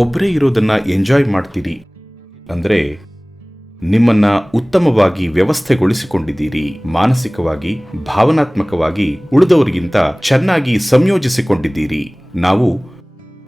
ಒಬ್ಬರೇ ಇರೋದನ್ನು ಎಂಜಾಯ್ ಮಾಡ್ತೀರಿ ಅಂದರೆ ನಿಮ್ಮನ್ನ ಉತ್ತಮವಾಗಿ ವ್ಯವಸ್ಥೆಗೊಳಿಸಿಕೊಂಡಿದ್ದೀರಿ, ಮಾನಸಿಕವಾಗಿ, ಭಾವನಾತ್ಮಕವಾಗಿ ಉಳಿದವರಿಗಿಂತ ಚೆನ್ನಾಗಿ ಸಂಯೋಜಿಸಿಕೊಂಡಿದ್ದೀರಿ. ನಾವು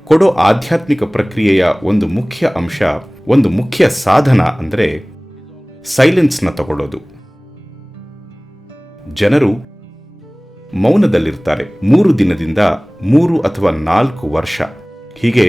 ಕೊಡೋ ಆಧ್ಯಾತ್ಮಿಕ ಪ್ರಕ್ರಿಯೆಯ ಒಂದು ಮುಖ್ಯ ಅಂಶ, ಒಂದು ಮುಖ್ಯ ಸಾಧನ ಅಂದರೆ ಸೈಲೆನ್ಸ್ನ ತಗೊಳ್ಳೋದು. ಜನರು ಮೌನದಲ್ಲಿರ್ತಾರೆ, ಮೂರು ದಿನದಿಂದ ಮೂರು ಅಥವಾ ನಾಲ್ಕು ವರ್ಷ. ಹೀಗೆ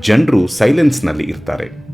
ಜನರು ಸೈಲೆನ್ಸ್ನಲ್ಲಿ ಇರ್ತಾರೆ.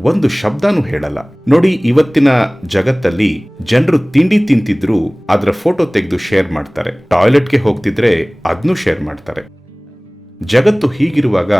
ಒಂದು ಶಬ್ದನೂ ಹೇಳಲ್ಲ. ನೋಡಿ, ಇವತ್ತಿನ ಜಗತ್ತಲ್ಲಿ ಜನರು ತಿಂಡಿ ತಿಂತಿದ್ರು ಅದರ ಫೋಟೋ ತೆಗೆದು ಶೇರ್ ಮಾಡ್ತಾರೆ. ಟಾಯ್ಲೆಟ್ಗೆ ಹೋಗ್ತಿದ್ರೆ ಅದನ್ನೂ ಶೇರ್ ಮಾಡ್ತಾರೆ. ಜಗತ್ತು ಹೀಗಿರುವಾಗ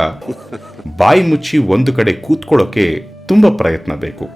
ಬಾಯಿ ಮುಚ್ಚಿ ಒಂದು ಕಡೆ ಕೂತ್ಕೊಳ್ಳೋಕೆ ತುಂಬಾ ಪ್ರಯತ್ನ ಬೇಕು.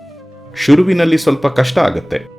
ಶುರುವಿನಲ್ಲಿ ಸ್ವಲ್ಪ ಕಷ್ಟ ಆಗತ್ತೆ.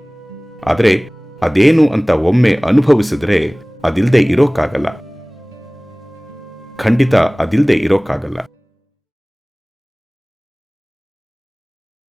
ಆದರೆ ಅದೇನು ಅಂತ ಒಮ್ಮೆ ಅನುಭವಿಸಿದ್ರೆ ಅದಿಲ್ಲದೆ ಇರೋಕ್ಕಾಗಲ್ಲ ಖಂಡಿತ ಅದಿಲ್ಲದೆ ಇರೋಕ್ಕಾಗಲ್ಲ